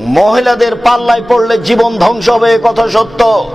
মহিলাদের পাল্লায় পড়লে জীবন ধ্বংস হবে কথা সত্য।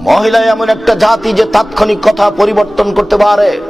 মহিলা এমন একটা জাতি যে তাৎক্ষণিক কথা পরিবর্তন করতে পারে।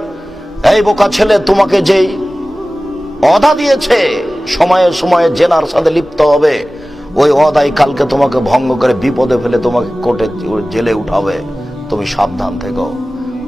এই বোকা ছেলে তোমাকে যেই অধা দিয়েছে, সময়ে সময়ে জেনার সাথে লিপ্ত হবে, ওই অদাই কালকে তোমাকে ভঙ্গ করে বিপদে ফেলে তোমাকে কোর্টে জেলে উঠাবে। তুমি সাবধান থেকো।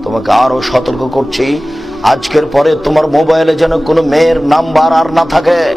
তোমাকে আরও সতর্ক করছি। আজকের পরে তোমার মোবাইলে যেন কোনো মেয়ের নাম্বার আর না থাকে।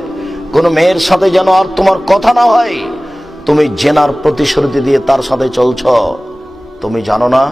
কোনো মেয়ের সাথে যেন আর তোমার কথা না হয়, তুমি জেনার প্রতিশ্রুতি দিয়ে তার সাথে চলছ। তুমি জানো না,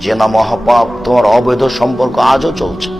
জেনা মহাপাপ তোমার অবৈধ সম্পর্ক আজও চলছে।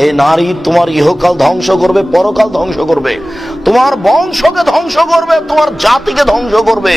এই নারী তোমার ইহকাল ধ্বংস করবে, পরকাল ধ্বংস করবে। তোমার বংশকে ধ্বংস করবে, তোমার জাতিকে ধ্বংস করবে।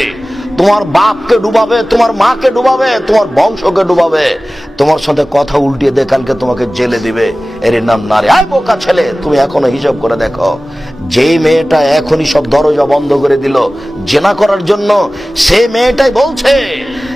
তোমার বাপকে ডুবাবে, তোমার মাকে ডুবাবে, তোমার বংশকে ডুবাবে। তোমার সাথে কথা উল্টিয়ে দিয়ে কালকে তোমাকে জেলে দিবে। এর নাম নারী। আয় বোকা ছেলে, তুমি এখনও হিসাব করে দেখো। যেই মেয়েটা এখনই সব দরজা বন্ধ করে দিল জেনা করার জন্য, সে মেয়েটাই বলছে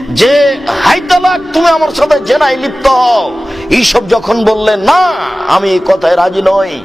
যে হাইতালাক তুমি আমার সাথে জেনায় লিপ্ত হও। এইসব যখন বললেন না, আমি এই কথায় রাজি নই।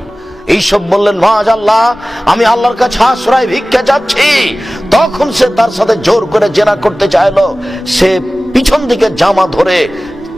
এইসব বললেন মাজ আল্লাহ আমি আল্লাহর কাছে আশ্রয় ভিক্ষা চাচ্ছি। তখন সে তার সাথে জোর করে জেনা করতে চাইলো। সে পিছন দিকে জামা ধরে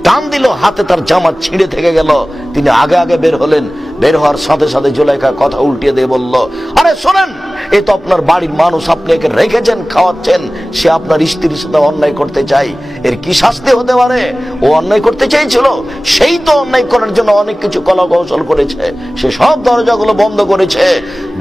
টান দিল, হাতে তার জামা ছিঁড়ে থেকে গেল। তিনি আগে আগে বের হলেন। বের হওয়ার সাথে সাথে জুলাইকা কথা উল্টিয়ে দিয়ে বলল, আরে শোনেন, এ তো আপনার বাড়ির মানুষ আপনি একে রেখেছেন, খাওয়াচ্ছেন। সে আপনার স্ত্রীর সাথে অন্যায় করতে চাই এর কি শাস্তি হতে পারে? ও অন্যায় করতে চাইছিল সেই তো অন্যায় করার জন্য অনেক কিছু কলা কৌশল করেছে। সে সব দরজাগুলো বন্ধ করেছে।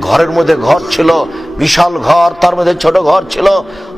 ঘরের মধ্যে ঘর ছিল, বিশাল ঘর, তার মধ্যে ছোট ঘর ছিল।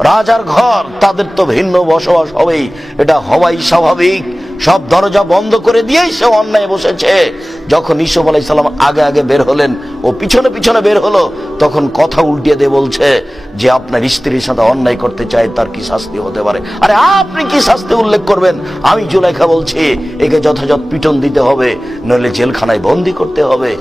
রাজার ঘর, তাদের তো ভিন্ন বসবাস হবেই। এটা হওয়াই স্বাভাবিক। সব দরজা বন্ধ করে দিয়েই সে অন্যায় বসেছে। যখন ইসুফ আলাই সাল্লাম আগে আগে বের হলেন, ও পিছনে পিছনে বের হলো, তখন কথা উল্টিয়ে দিয়ে বলছে যে, আপনার স্ত্রীর সাথে অন্যায় করতে চায় তার কি শাস্তি হতে পারে? আরে, আপনি কি শাস্তি উল্লেখ করবেন? আমি জুলাইখা বলছি, একে যথাযথ পিটন দিতে হবে, নইলে জেলখানায় বন্দি করতে হবে।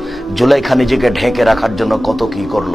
জুলাইখা নিজেকে ঢেকে রাখার জন্য কত কি করল?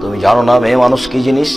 তুমি জানো না মেয়ে মানুষ কি জিনিস?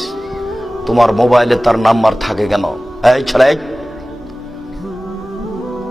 তোমার মোবাইলে তার নাম্বার থাকে কেন? এই ছেলে এই।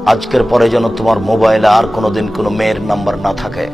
আজকের পরে যেন তোমার মোবাইলে আর কোনোদিন কোনো মেয়ের নাম্বার না থাকে।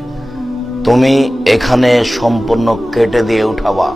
তুমি এখানে সম্পূর্ণ কেটে দিয়ে উঠাবা।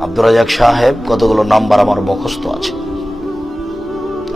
আব্দুর রাজাক সাহেব, কতগুলো নাম্বার আমার মুখস্থ আছে।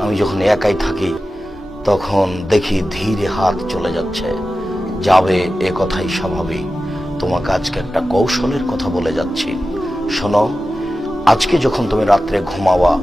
আমি যখন একাই থাকি, তখন দেখি ধীরে হাত চলে যাচ্ছে। যাবে এ কথাই স্বাভাবিক। তোমাকে আজকে একটা কৌশলের কথা বলে যাচ্ছি। শোনো, আজকে যখন তুমি রাত্রে ঘুমাবা,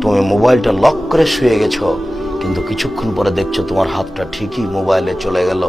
তুমি মোবাইলটা লক করে শুয়ে গেছো কিন্তু কিছুক্ষণ পরে দেখছ তোমার হাতটা ঠিকই মোবাইলে চলে গেল,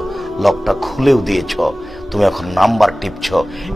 লকটা খুলেও দিয়েছ, তুমি এখন নাম্বার টিপছ।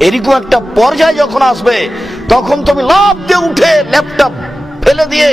এরকম একটা পর্যায়ে যখন আসবে, তখন তুমি লাভ দিয়ে উঠে ল্যাপটপ ফেলে দিয়ে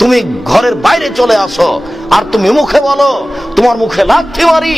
তুমি ঘরের বাইরে চলে আসো। আর তুমি মুখে বলো, তোমার মুখে লাথি মারি,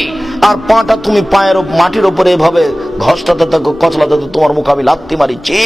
আর পাটা তুমি পায়ের মাটির উপরে এভাবে ঘষটাতে থাকো, কচলাতে তোমার মুখে আমি লাথি মারি। ছি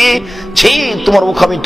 ছি, তোমার মুখে আমি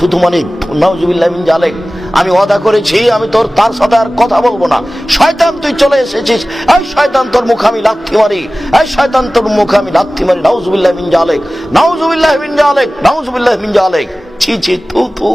নাউজুবিল্লাহ মিন জালেক। আমি ওয়াদা করেছি, আমি তোর তার সাথে আর কথা বলব না। শয়তান, তুই চলে এসেছিস। এই শয়তান, তোর মুখে আমি লাথি মারি। এই শয়তান, তোর মুখে আমি লাথি মারি। নাউজুবিল্লাহ মিন জালেক। নাউজুবিল্লাহ মিন জালেক। নাউজুবিল্লাহ মিন জালেক। ছি ছি থু থু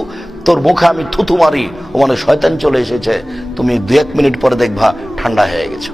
তোর মুখে আমি থুতু মারি ও মানে শয়তান চলে এসেছে। তুমি দু এক মিনিট পরে দেখবা ঠান্ডা হয়ে গেছো।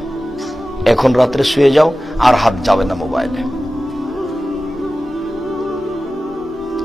এখন রাত্রে শুয়ে যাও, আর হাত যাবে না মোবাইলে।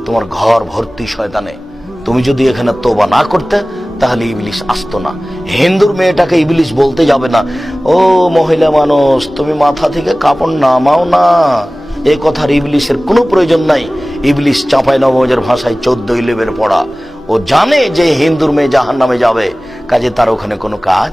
তোমার ঘর ভর্তি শয়তানে। তুমি যদি এখানে তোবা না করতে, তাহলে ইবলিশ আসতো না। হিন্দুর মেয়েটাকে ইবলিশ বলতে যাবে না। ও মহিলা মানুষ, তুমি মাথা থেকে কাপড় নামাও না। এ কথার ইবলিশের কোনো প্রয়োজন নাই। ইবলিশ চাপাই নবমের ভাষায় চোদ্দ ইলেবের পড়া। ও জানে যে হিন্দুর মেয়ে জাহান নামে যাবে। কাজে তার ওখানে কোনো কাজ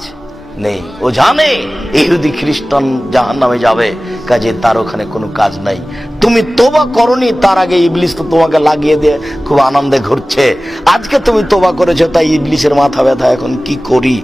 নেই। ও জানে ইহুদি খ্রিস্টান জাহান নামে যাবে। কাজে তার ওখানে কোনো কাজ নাই। তুমি তোবা করনি, তার আগে ইবলিশ তো তোমাকে লাগিয়ে দিয়ে খুব আনন্দে ঘুরছে। আজকে তুমি তোবা করেছ, তাই ইবলিশের মাথা ব্যথা এখন কি করি?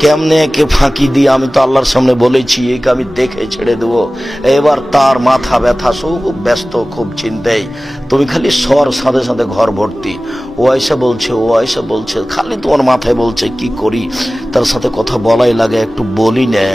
কেমনে একে ফাঁকি দিয়ে আমি তো আল্লাহর সামনে বলেছি, একে আমি দেখে ছেড়ে দেবো। এবার তার মাথা ব্যথা সব খুব ব্যস্ত, খুব চিন্তাই তুমি খালি সর, সাথে সাথে ঘর ভর্তি। ও আয়সা বলছে, ও আয়সা বলছে, খালি তোমার মাথায় বলছে, কি করি? তার সাথে কথা বলাই লাগে, একটু বলি না,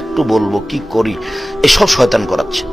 একটু বলব, কি করি? এসব শয়তান করাচ্ছে।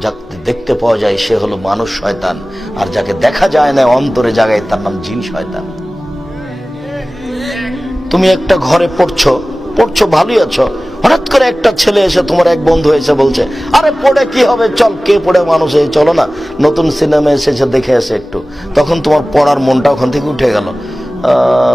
যাকে, দেখতে পাওয়া যায়, সে হলো মানুষ শয়তান। আর যাকে দেখা যায় না, অন্তরে জায়গায় তার নাম জিন শয়তান। তুমি একটা ঘরে পড়ছো পড়ছো, ভালোই আছো। হঠাৎ করে একটা ছেলে এসে তোমার এক বন্ধু এসে বলছে, আরে, পড়ে কি হবে? চল, কে পড়ে মানুষ এই? চলো না, নতুন সিনেমা এসেছে, দেখে এসে একটু। তখন তোমার পড়ার মনটা ওখান থেকে উঠে গেল।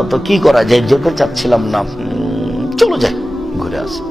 তো কি করা যায়? যেতে চাচ্ছিলাম না। চলো যাই, ঘুরে আসি।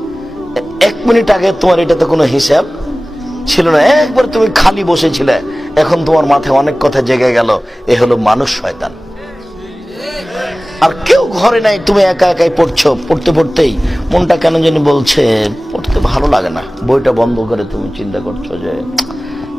এক মিনিট আগে তোমার এটাতে কোনো হিসাব ছিল না। একবার তুমি খালি বসেছিলে। এখন তোমার মাথায় অনেক কথা জেগে গেল। এ হলো মানুষ শয়তান। আর কেউ ঘরে নাই, তুমি একা একাই পড়ছো, পড়তে পড়তেই মনটা কেন জানি বলছে, পড়তে ভালো লাগে না। বইটা বন্ধ করে তুমি চিন্তা করছ যে,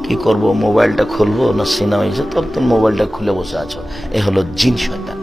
কি করব, মোবাইলটা খুলবো না সিনেমা? এসে তোর তুমি মোবাইলটা খুলে বসে আছো। এ হলো জিন শয়তান।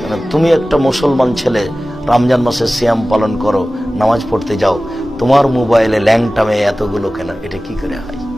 মানে তুমি একটা মুসলমান ছেলে, রমজান মাসে সিয়াম পালন করো, নামাজ পড়তে যাও, তোমার মোবাইলে ল্যাংটামে এতগুলো কেন? এটা কি করে হয়?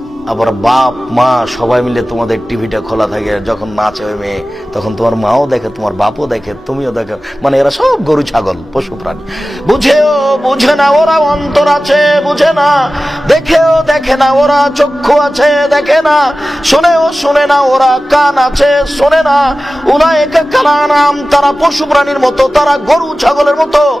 আবার বাপ, মা সবাই মিলে তোমাদের টিভিটা খোলা থাকে। যখন নাচে ওই মেয়ে, তখন তোমার মাও দেখে, তোমার বাপও দেখে, তুমিও দেখো। মানে এরা সব গরু, ছাগল, পশু, প্রাণী। বুঝেও বুঝে না ওরা অন্তর আছে, বুঝে না। দেখেও দেখে না ওরা চক্ষু আছে, দেখে না। শুনেও শুনে না ওরা কান আছে, শোনে না। ওরা একে কালানাম, তারা পশু প্রাণীর মতো, তারা গরু, ছাগলের মতো,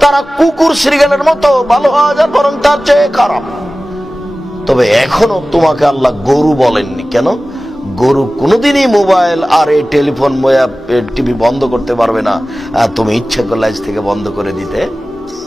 তারা কুকুর শ্রীগালের মতো, ভালো হওয়া যায় বরং তার চেয়ে খারাপ। তবে এখনও তোমাকে আল্লাহ গরু বলেননি। কেন? গরু কোনোদিনই মোবাইল আর এই টেলিফোন টিভি বন্ধ করতে পারবে না। তুমি ইচ্ছে করলে আজ থেকে বন্ধ করে দিতে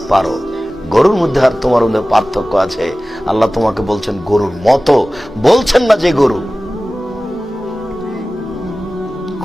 পারো। গরুর মধ্যে আর তোমার মধ্যে পার্থক্য আছে। আল্লাহ তোমাকে বলছেন গরুর মতো। বলছেন না যে গরু।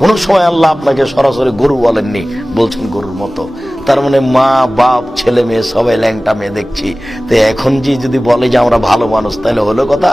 কোন সময় আল্লাহ আপনাকে সরাসরি গরু বলেননি, বলছেন গরুর মতো। তার মানে মা, বাপ, ছেলে, মেয়ে, সবাই ল্যাংটা মেয়ে দেখছি। তো এখন যে যদি বলে যে আমরা ভালো মানুষ, তাহলে হলো কথা?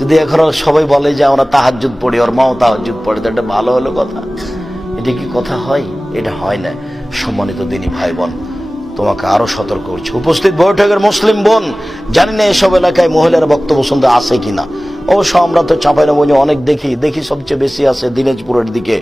যদি এখন সবাই বলে যে আমরা তাহাজুদ পড়ি, ওর মাও তাহাজুদ পড়ে তো এটা ভালো হলো কথা? এটা কি কথা হয়? এটা হয় না। সম্মানিত দিনী ভাই বোন তোমাকে আরও সতর্ক করছি। উপস্থিত বৈঠকের মুসলিম বোন, জানি না এসব এলাকায় মহিলার বক্তব্য শুনতে আসে কিনা। অবশ্য আমরা তো চাপাই না অনেক দেখি দেখি সবচেয়ে বেশি আছে দিনাজপুরের দিকে।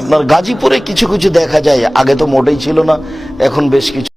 আপনার গাজীপুরে কিছু কিছু দেখা যায়, আগে তো মোটেই ছিল না, এখন বেশ কিছু